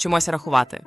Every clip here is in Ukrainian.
Вчимося рахувати.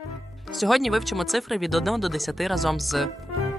Сьогодні вивчимо цифри від 1 до 10 разом з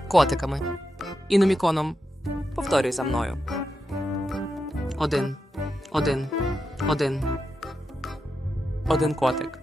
котиками. Іноміконом. Повторюй за мною. Один. Один. Один. Один котик.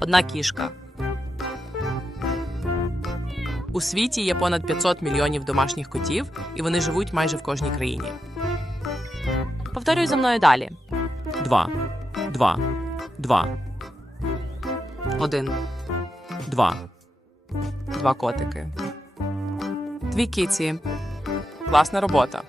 Одна кішка. У світі є понад 500 мільйонів домашніх котів, і вони живуть майже в кожній країні. Повторюй за мною далі. Два. Два. Два. Один. Два. Два котики. Дві кіці. Класна робота.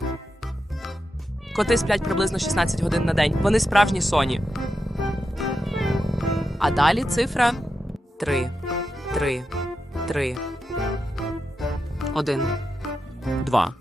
Коти сплять приблизно 16 годин на день. Вони справжні соні. А далі цифра три. Три. Три. Один. Два.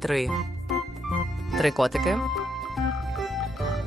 Три. Три котики.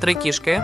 Три кішки.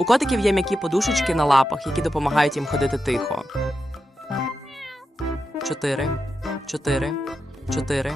У котиків є м'які подушечки на лапах, які допомагають їм ходити тихо. Чотири. Чотири. Чотири.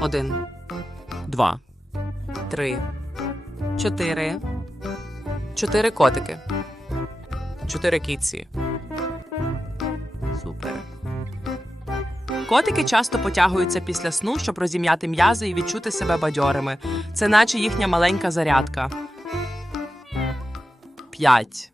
Один. Два. Три. Чотири. Чотири котики. Чотири кіці. Супер. Котики часто потягуються після сну, щоб розім'яти м'язи і відчути себе бадьорими. Це наче їхня маленька зарядка. П'ять.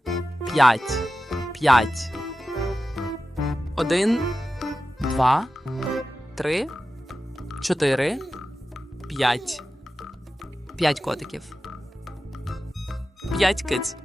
П'ять. П'ять. Один. Два. Три. Чотири. П'ять. П'ять котиків. П'ять киць.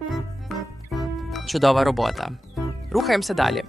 Чудова робота. Рухаємося далі.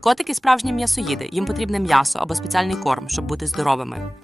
Котики справжні м'ясоїди. Їм потрібне м'ясо або спеціальний корм, щоб бути здоровими.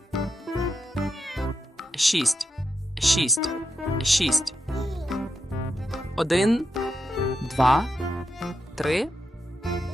Шість. Шість. Шість. Один. Два. Три.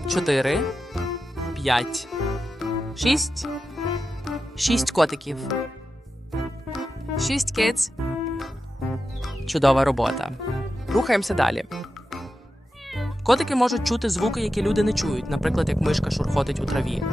Чотири. П'ять. Шість. Шість котиків. Шість киць. Чудова робота. Рухаємося далі. Котики можуть чути звуки, які люди не чують, наприклад, як мишка шурхотить у траві.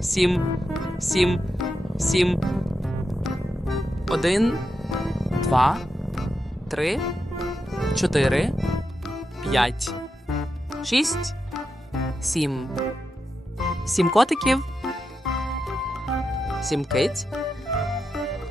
Сім, сім, сім. Один, два, три, чотири, п'ять, шість, сім. Сім котиків. Сім киць.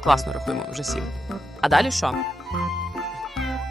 Класно рахуємо, вже сім. А далі що?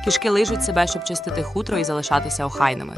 Кішки лижуть себе, щоб чистити хутро і залишатися охайними.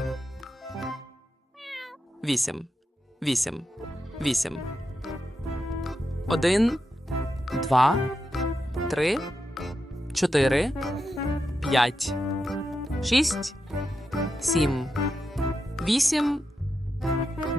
Вісім. Вісім. Вісім. Один. Два. Три. Чотири. П'ять. Шість. Сім. Вісім.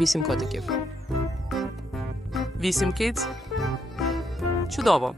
Вісім котиків. Вісім киць. Чудово.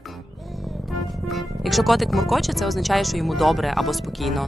Якщо котик муркоче, це означає, що йому добре або спокійно.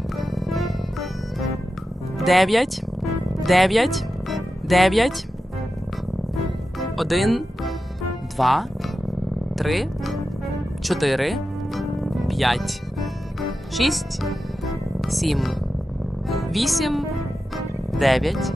Дев'ять. Дев'ять. Дев'ять. Один. Два. Три. Чотири. П'ять. Шість. Сім. Вісім. Дев'ять.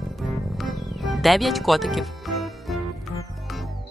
Дев'ять котиків.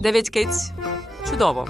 Дев'ять киць. Чудово.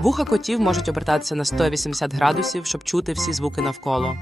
Вуха котів можуть обертатися на 180 градусів, щоб чути всі звуки навколо.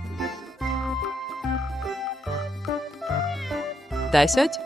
Десять.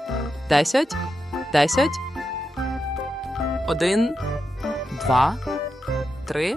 Десять. Десять. Один. Два. Три.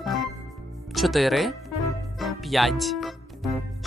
Чотири. П'ять.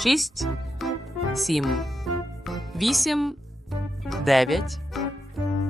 Шість. Сім. Вісім. Дев'ять.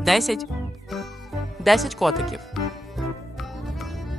Десять. Десять котиків.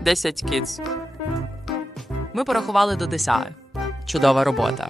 10 кіц. Ми порахували до 10. Чудова робота.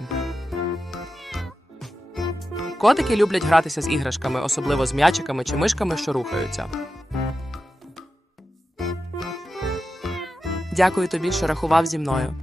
Котики люблять гратися з іграшками, особливо з м'ячиками чи мишками, що рухаються. Дякую тобі, що рахував зі мною.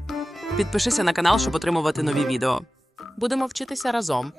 Підпишися на канал, щоб отримувати нові відео. Будемо вчитися разом.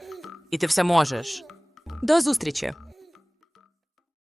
І ти все можеш. До зустрічі!